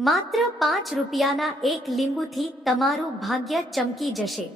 માત્ર પાંચ રૂપિયાના એક લીંબુથી તમારું ભાગ્ય ચમકી જશે.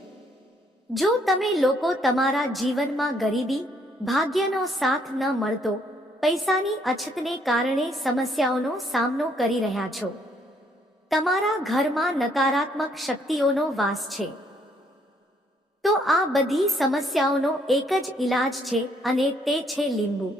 જો તમે લોકો તમારા જીવનમાં ગરીબી, ભાગ્યનો સાથ ન મળતો, પૈસાની અછતને કારણે સમસ્યાઓનો સામનો કરી રહ્યા છો. તમારા ઘરમાં નકારાત્મક શક્તિઓનો વાસ છે. તો આ બધી સમસ્યાઓનો એક જ ઈલાજ છે અને તે છે લીંબુ.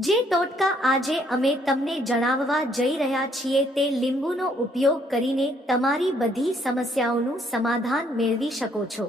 જે ટોટકા આજે અમે તમને જણાવવા જઈ રહ્યા છીએ તે લીંબુનો ઉપયોગ કરીને તમારી બધી સમસ્યાઓનું સમાધાન મેળવી શકો છો.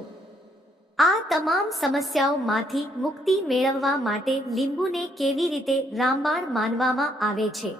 આ તમામ સમસ્યાઓમાંથી મુક્તિ મેળવવા માટે લીંબુને કેવી રીતે રામબાણ માનવામાં આવે છે?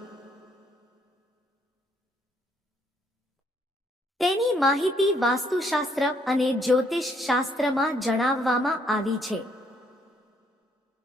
તેની માહિતી વાસ્તુશાસ્ત્ર અને જ્યોતિષ શાસ્ત્રમાં જણાવવામાં આવી છે.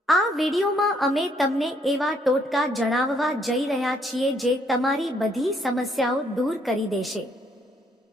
આ વિડીયોમાં અમે તમને એવા ટોટકા જણાવવા જઈ રહ્યા છીએ જે તમારી બધી સમસ્યાઓ દૂર કરી દેશે.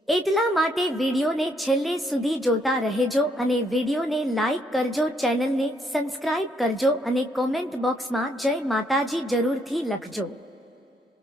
એટલા માટે વિડીયોને છેલ્લે સુધી જોતા રહેજો અને વિડીયોને લાઈક કરજો, ચેનલને સબસ્ક્રાઇબ કરજો અને કોમેન્ટ બોક્સમાં જય માતાજી જરૂરથી લખજો.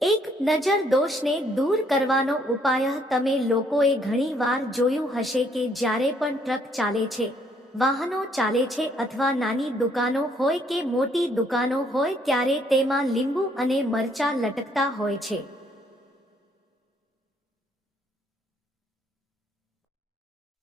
એક નજર દોષને દૂર કરવાનો ઉપાય તમે લોકોએ ઘણીવાર જોયું હશે કે જ્યારે પણ ટ્રક ચાલે છે વાહનો ચાલે છે અથવા નાની દુકાનો હોય કે મોટી દુકાનો હોય ત્યારે તેમાં લીંબુ અને મરચા લટકતા હોય છે.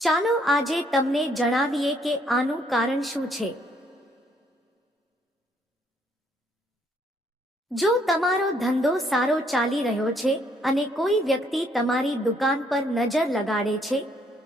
ચાલો આજે તમને જણાવીએ કે આનું કારણ શું છે. જો તમારો ધંધો સારો ચાલી રહ્યો છે અને કોઈ વ્યક્તિ તમારી દુકાન પર નજર લગાડે છે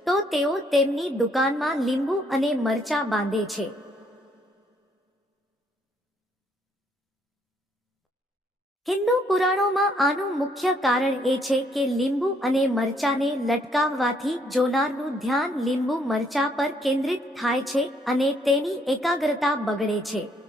તો તેઓ તેમની દુકાનમાં લીંબુ અને મરચા બાંધે છે. હિન્દુ પુરાણોમાં આનું મુખ્ય કારણ એ છે કે લીંબુ અને મરચાને લટકાવવાથી જોનારનું ધ્યાન લીંબુ મરચા પર કેન્દ્રિત થાય છે અને તેની એકાગ્રતા બગડે છે.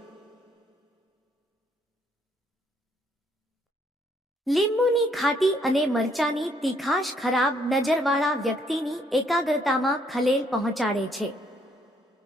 લીંબુની ખાટી અને મરચાની તીખાશ ખરાબ નજરવાળા વ્યક્તિની એકાગ્રતામાં ખલેલ પહોંચાડે છે.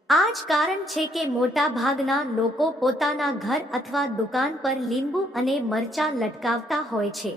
આ જ કારણ છે કે મોટા ભાગના લોકો પોતાના ઘર અથવા દુકાન પર લીંબુ અને મરચા લટકાવતા હોય છે.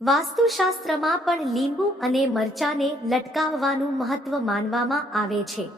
વાસ્તુશાસ્ત્રમાં પણ લીંબુ અને મરચાને લટકાવવાનું મહત્વ માનવામાં આવે છે.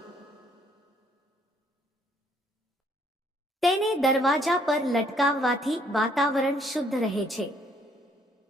તેને દરવાજા પર લટકાવવાથી વાતાવરણ શુદ્ધ રહે છે.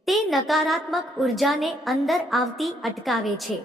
તે નકારાત્મક ઉર્જાને અંદર આવતી અટકાવે છે.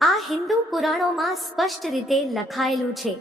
આ હિન્દુ પુરાણોમાં સ્પષ્ટ રીતે લખાયેલું છે,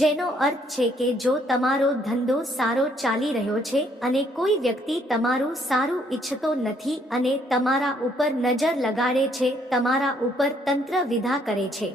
જેનો અર્થ છે કે જો તમારો ધંધો સારો ચાલી રહ્યો છે અને કોઈ વ્યક્તિ તમારું સારું ઈચ્છતો નથી અને તમારા ઉપર નજર લગાડે છે, તમારા ઉપર તંત્ર વિધા કરે છે.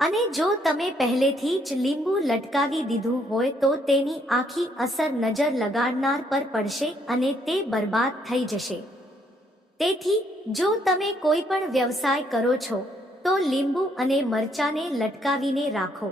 અને જો તમે પહેલેથી જ લીંબુ લટકાવી દીધું હોય તો તેની આખી અસર નજર લગાડનાર પર પડશે અને તે બરબાદ થઈ જશે. તેથી, જો તમે કોઈ પણ વ્યવસાય કરો છો, તો લીંબુ અને મરચાને લટકાવીને રાખો.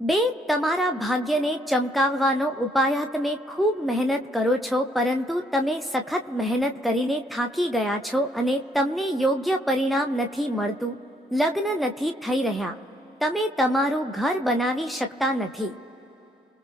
બે, તમારા ભાગ્યને ચમકાવવાનો ઉપાય તમે ખૂબ મહેનત કરો છો, પરંતુ તમે સખત મહેનત કરીને થાકી ગયા છો અને તમને યોગ્ય પરિણામ નથી મળતું. લગ્ન નથી થઈ રહ્યા. તમે તમારું ઘર બનાવી શકતા નથી.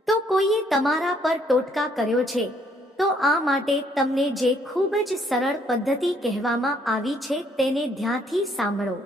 તો કોઈએ તમારા પર ટોટકા કર્યો છે. તો આ માટે તમને જે ખૂબ જ સરળ પદ્ધતિ કહેવામાં આવી છે તેને ધ્યાનથી સાંભળો.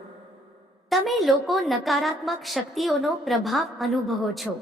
તમે લોકો નકારાત્મક શક્તિઓનો પ્રભાવ અનુભવો છો.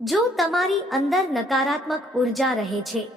જો તમારી અંદર નકારાત્મક ઊર્જા રહે છે,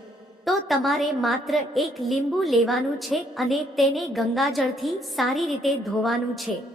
તો તમારે માત્ર એક લીંબુ લેવાનું છે અને તેને ગંગાજળથી સારી રીતે ધોવાનું છે.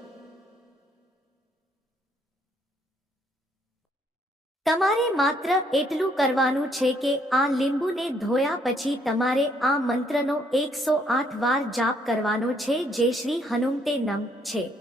તમારે માત્ર એટલું કરવાનું છે કે આ લીંબુને ધોયા પછી તમારે આ મંત્રનો એકસો આઠ વાર જાપ કરવાનો છે જે શ્રી હનુમતે નમ છે.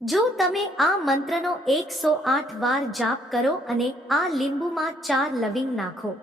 જો તમે આ મંત્રનો એકસો આઠ વાર જાપ કરો અને આ લીંબુમાં ચાર લવિંગ નાખો.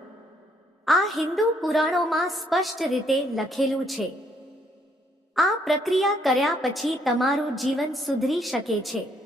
આ હિન્દુ પુરાણોમાં સ્પષ્ટ રીતે લખેલું છે. આ પ્રક્રિયા કર્યા પછી તમારું જીવન સુધરી શકે છે.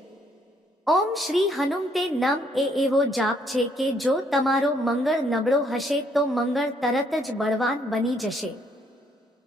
ઓમ શ્રી હનુમતે નમ એ એવો જાપ છે કે જો તમારો મંગળ નબળો હશે તો મંગળ તરત જ બળવાન બની જશે.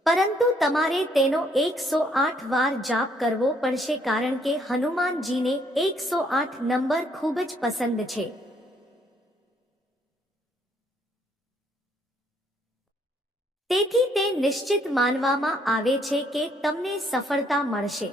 પરંતુ તમારે તેનો એકસો આઠ વાર જાપ કરવો પડશે કારણ કે હનુમાનજીને એકસો આઠ નંબર ખૂબ જ પસંદ છે. તેથી તે નિશ્ચિત માનવામાં આવે છે કે તમને સફળતા મળશે.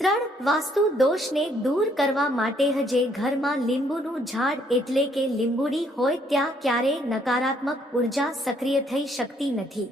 ત્રણ વાસ્તુ દોષને દૂર કરવા માટે જે ઘરમાં લીંબુનું ઝાડ એટલે કે લીંબુડી હોય ત્યાં ક્યારેય નકારાત્મક ઊર્જા સક્રિય થઈ શકતી નથી.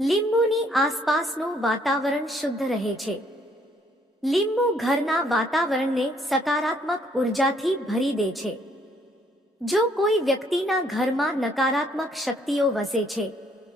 લીંબુની આસપાસનું વાતાવરણ શુદ્ધ રહે છે. લીંબુ ઘરના વાતાવરણને સકારાત્મક ઉર્જાથી ભરી દે છે. જો કોઈ વ્યક્તિના ઘરમાં નકારાત્મક શક્તિઓ વસે છે,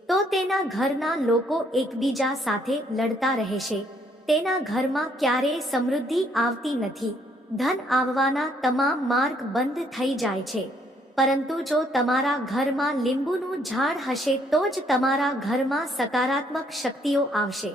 તો તેના ઘરના લોકો એકબીજા સાથે લડતા રહેશે. તેના ઘરમાં ક્યારેય સમૃદ્ધિ આવતી નથી. ધન આવવાના તમામ માર્ગ બંધ થઈ જાય છે. પરંતુ જો તમારા ઘરમાં લીંબુનું ઝાડ હશે તો જ તમારા ઘરમાં સકારાત્મક શક્તિઓ આવશે.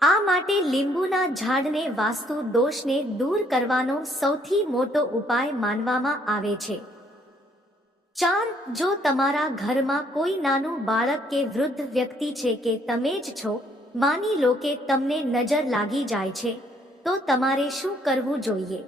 આ માટે લીંબુના ઝાડને વાસ્તુ દોષને દૂર કરવાનો સૌથી મોટો ઉપાય માનવામાં આવે છે. ચાર, જો તમારા ઘરમાં કોઈ નાનું બાળક કે વૃદ્ધ વ્યક્તિ છે કે તમે જ છો માની લો કે તમને નજર લાગી જાય છે, તો તમારે શું કરવું જોઈએ?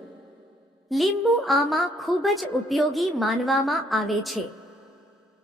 લીંબુ આમાં ખૂબ જ ઉપયોગી માનવામાં આવે છે.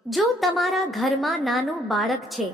જો તમારા ઘરમાં નાનું બાળક છે,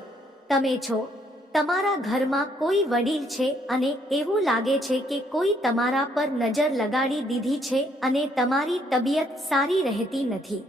તમે છો, તમારા ઘરમાં કોઈ વડીલ છે અને એવું લાગે છે કે કોઈ તમારા પર નજર લગાડી દીધી છે અને તમારી તબિયત સારી રહેતી નથી.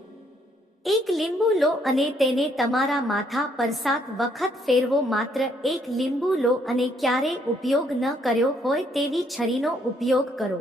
એક લીંબુ લો અને તેને તમારા માથા પર સાત વખત ફેરવો માત્ર એક લીંબુ લો અને ક્યારે ઉપયોગ ન કર્યો હોય તેવી છરીનો ઉપયોગ કરો.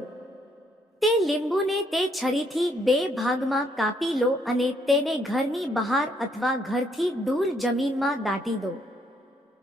તે લીંબુને તે છરીથી બે ભાગમાં કાપી લો અને તેને ઘરની બહાર અથવા ઘરથી દૂર જમીનમાં દાટી દો.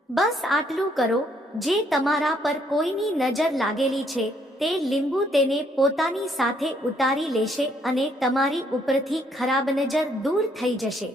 બસ આટલું કરો, જે તમારા પર કોઈની નજર લાગેલી છે તે લીંબુ તેને પોતાની સાથે ઉતારી લેશે અને તમારી ઉપરથી ખરાબ નજર દૂર થઈ જશે.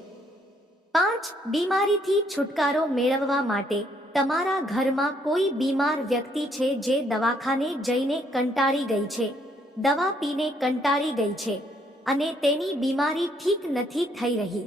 પાંચ, બીમારીથી છુટકારો મેળવવા માટે તમારા ઘરમાં કોઈ બીમાર વ્યક્તિ છે જે દવાખાને જઈને કંટાળી ગઈ છે. દવા પીને કંટાળી ગઈ છે અને તેની બીમારી ઠીક નથી થઈ રહી.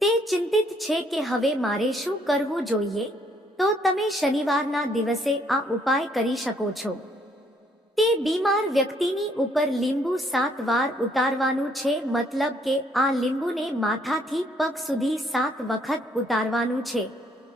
તે ચિંતિત છે કે હવે મારે શું કરવું જોઈએ? તો તમે શનિવારના દિવસે આ ઉપાય કરી શકો છો. તે બીમાર વ્યક્તિની ઉપર લીંબુ સાત વાર ઉતારવાનું છે, મતલબ કે આ લીંબુને માથાથી પગ સુધી સાત વખત ઉતારવાનું છે.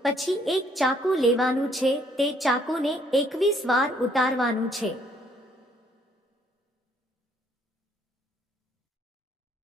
પછી એક ચાકુ લેવાનું છે, તે ચાકુને એકવીસ વાર ઉતારવાનું છે.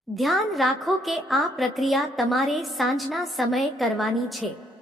ધ્યાન રાખો કે આ પ્રક્રિયા તમારે સાંજના સમયે કરવાની છે.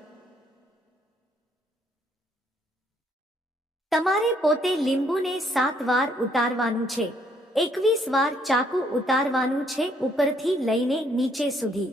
તમારે પોતે લીંબુને સાત વાર ઉતારવાનું છે. એકવીસ વાર ચાકુ ઉતારવાનું છે ઉપરથી લઈને નીચે સુધી.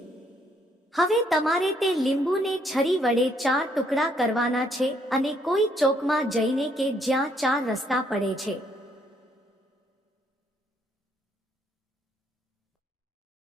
હવે તમારે તે લીંબુને છરી વડે ચાર ટુકડા કરવાના છે અને કોઈ ચોકમાં જઈને કે જ્યાં ચાર રસ્તા પડે છે.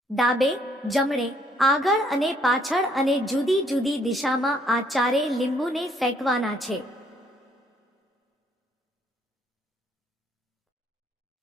ડાબે, જમણે, આગળ અને પાછળ અને જુદી જુદી દિશામાં આ ચારે લીંબુને ફેંકવાના છે.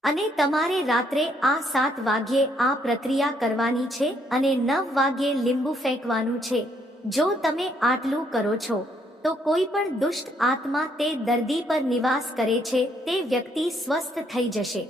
અને તમારે રાત્રે આ સાત વાગ્યે આ પ્રક્રિયા કરવાની છે અને નવ વાગ્યે લીંબુ ફેંકવાનું છે. જો તમે આટલું કરો છો, તો કોઈ પણ દુષ્ટ આત્મા તે દર્દી પર નિવાસ કરે છે, તે વ્યક્તિ સ્વસ્થ થઈ જશે.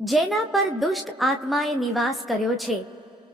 જેના પર દુષ્ટ આત્માએ નિવાસ કર્યો છે,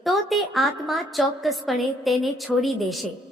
તો તે આત્મા ચોક્કસપણે તેને છોડી દેશે.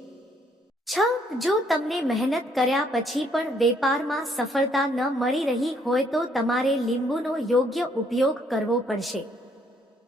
છ, જો તમને મહેનત કર્યા પછી પણ વેપારમાં સફળતા ન મળી રહી હોય તો તમારે લીંબુનો યોગ્ય ઉપયોગ કરવો પડશે.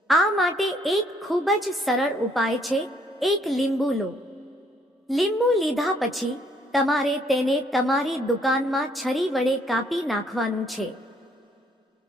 આ માટે એક ખૂબ જ સરળ ઉપાય છે, એક લીંબુ લો. લીંબુ લીધા પછી તમારે તેને તમારી દુકાનમાં છરી વડે કાપી નાખવાનું છે.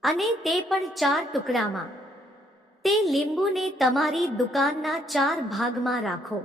અને તે પણ ચાર ટુકડામાં. તે લીંબુને તમારી દુકાનના ચાર ભાગમાં રાખો.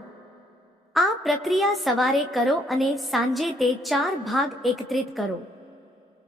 આ પ્રક્રિયા સવારે કરો અને સાંજે તે ચાર ભાગ એકત્રિત કરો.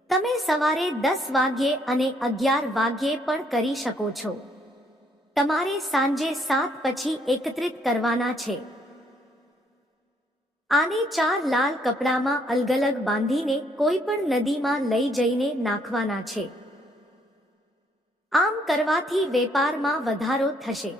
તમે સવારે દસ વાગ્યે અને અગિયાર વાગ્યે પણ કરી શકો છો. તમારે સાંજે સાત પછી એકત્રિત કરવાના છે. આને ચાર લાલ કપડામાં અલગ અલગ બાંધીને કોઈ પણ નદીમાં લઈ જઈને નાખવાના છે. આમ કરવાથી વેપારમાં વધારો થશે.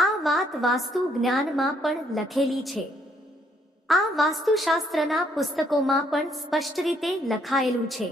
આ વાત વાસ્તુ જ્ઞાનમાં પણ લખેલી છે. આ વાસ્તુશાસ્ત્રના પુસ્તકોમાં પણ સ્પષ્ટ રીતે લખાયેલું છે.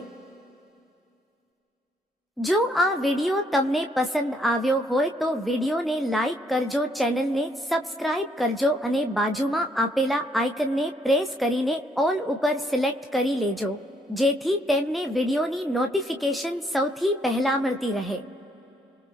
જો આ વિડિયો તમને પસંદ આવ્યો હોય તો વિડિયોને લાઈક કરજો, ચેનલને સબસ્ક્રાઇબ કરજો અને બાજુમાં આપેલા આઇકનને પ્રેસ કરીને ઓલ ઉપર સિલેક્ટ કરી લેજો, જેથી તેમને વિડિયોની નોટિફિકેશન સૌથી પહેલા મળતી રહે.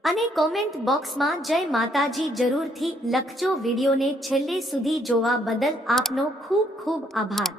અને કોમેન્ટ બોક્સમાં જય માતાજી જરૂરથી લખજો વિડિયોને છેલ્લે સુધી જોવા બદલ આપનો ખૂબ ખૂબ આભાર.